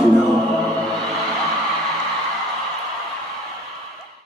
you know.